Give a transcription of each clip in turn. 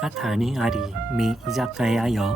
สถานีอารีมีอิซากายะเยอะ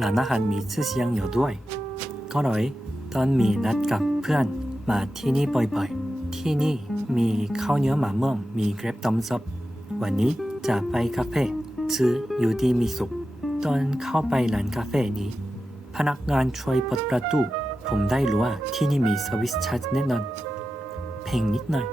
ร้านอาหารมีชื่อเสียงเยอะด้วย ก็เลยตอนมีนัดกับเพื่อนมาที่นี่บ่อยๆ ที่นี่มีข้าวเหนียวหมาม่วงมีเกรปต้มซับวันนี้จะไปคาเฟ่ชื่อยูดีมิสุตอนเข้าไปร้านกาแฟนี้ พนักงานช่วยเปิดประตู ผมได้รู้ว่าที่นี่มีสวิสชาร์จแน่นอน เพลงนิดหน่อย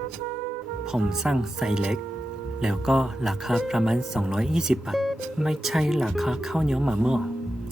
ผมสั่งไซส์เล็ก แล้วก็ราคาประมาณ 220 บาท ไม่ใช่ราคาข้าวเหนียวหมาม่วง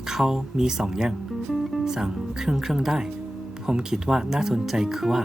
เขามีสองอย่าง สั่งครึ่งเครึ่องได้ ผมคิดว่าน่าสนใจคือว่า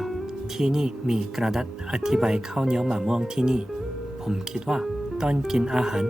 ที่นี่มีกระดาษอธิบายข้าวเหนียวหมาม่วงที่นี่ ผมคิดว่าตอนกินอาหาร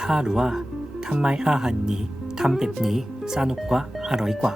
ถ้ารู้ว่าทำไมอาหารนี้ทำแบบนี้สนุกกว่าอร่อยกว่า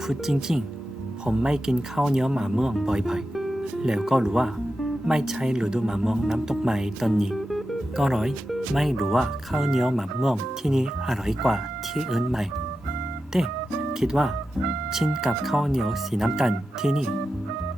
พูดจริงๆ ผมไม่กินข้าวเหนียวหมาม่วงบ่อยๆ แล้วก็รู้ว่า ไม่ใช่ฤดูหมาม่วงน้ำตกใหม่ตอนนี้ ก็ร้อยไม่รู้ว่าข้าวเหนียวหมาม่วงที่นี่อร่อยกว่าที่อื่นไหมแต่คิดว่าชินกับข้าวเหนียวสีน้ำตาลที่นี่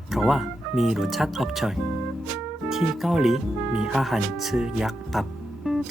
เพราะว่ามีรสชาติอบเชยที่เกาหลีมีอาหารชื่อยักษ์ปับ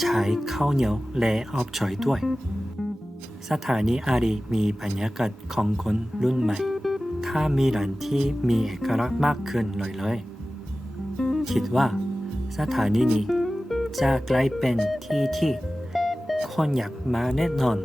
ใช้ข้าวเหนียวและอบเชยด้วย สถานีอารีมีบรรยากาศของคนรุ่นใหม่ ถ้ามีร้านที่มีเอกลักษณ์มากขึ้นเลยเลย คิดว่าสถานีนี้จะกลายเป็นที่ที่คนอยากมาแน่นอน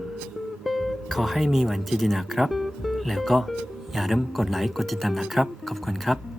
ขอให้มีวันที่ดีนะครับ แล้วก็อย่าลืมกดไลค์กดติดตามนะครับ ขอบคุณครับ